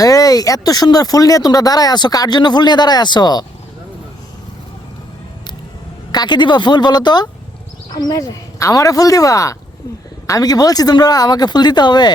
এই এত সুন্দর ফুল নিয়ে তোমরা দাঁড়ায় আছো। কার জন্য ফুল নিয়ে দাঁড়ায় আছো? কাকে দিবা ফুল বলো তো? আমার। ফুল দিবা? আমি কি বলছি তোমরা আমাকে ফুল দিতে হবে?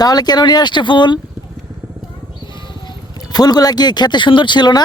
তাহলে কেন নিয়ে আসছে ফুল? ফুলগুলা কি খেতে সুন্দর ছিল না?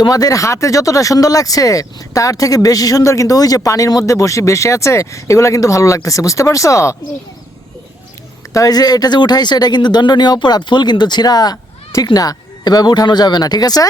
তোমাদের হাতে যতটা সুন্দর লাগছে তার থেকে বেশি সুন্দর কিন্তু ওই যে পানির মধ্যে বসে বেসে আছে এগুলা কিন্তু ভালো লাগতেছে বুঝতে পারছ? তাই যে এটা যে উঠাইছে এটা কিন্তু দণ্ডনীয় অপরাধ। ফুল কিন্তু ছিঁড়া ঠিক না। এভাবে উঠানো যাবে না ঠিক আছে?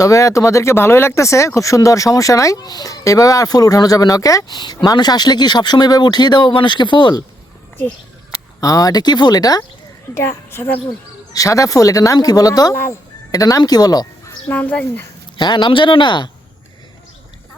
তবে তোমাদেরকে ভালোই লাগতেছে খুব সুন্দর সমস্যা নাই। এভাবে আর ফুল উঠানো যাবে না ওকে? মানুষ আসলে কি সবসময় এভাবে উঠিয়ে দেবো মানুষকে ফুল? এটা কি ফুল এটা? সাদা ফুল। সাদা ফুল এটা নাম কি বলো তো এটা নাম কি বলো? হ্যাঁ নাম জানো না?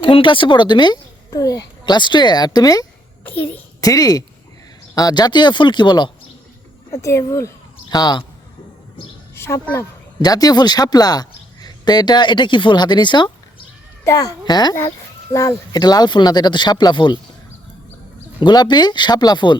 কোন ক্লাসে পড়ো তুমি? ক্লাস টু আর তুমি? থ্রি জাতীয় ফুল কি বলো? হাতে ফুল? হ্যাঁ। শাপলা জাতীয় ফুল শাপলা? তো এটা এটা কি ফুল হাতে নিছো? হ্যাঁ? লাল লাল। এটা লাল ফুল না তো এটা তো শাপলা ফুল। গোলাপি শাপলা ফুল।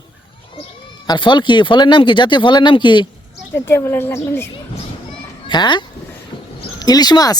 আর ফল কি? ফলের নাম কি? জাতীয় ফলের নাম কি? হ্যাঁ? ইলিশ মাছ?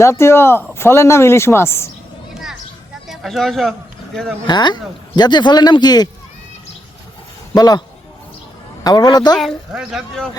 জাতীয় ফলের নাম ইলিশ মাছ। হ্যাঁ? জাতীয় ফলের নাম কি? বলো। আবার বলো তো।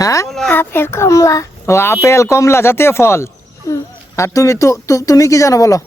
হ্যাঁ? আপেল কমলা। ও আপেল কমলা জাতীয় ফল। আর তুমি তুমি কি জানো বলো?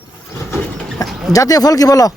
জাতীয় ফল কি বলো?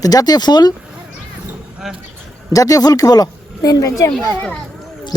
তো জাতীয় ফুল? জাতীয় ফুল কি বলো? মেন বাজে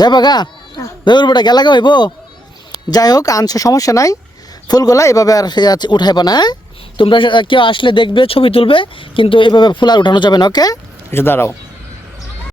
যাবা গা? বেউর বেটা গেলা গা হইব? যাই হোক আনছো সমস্যা নাই। ফুলগুলা এভাবে আর উঠাইবা না হ্যাঁ? তোমরা কেউ আসলে দেখবে, ছবি তুলবে, কিন্তু এভাবে ফুল আর উঠানো যাবে না, ওকে দাঁড়াও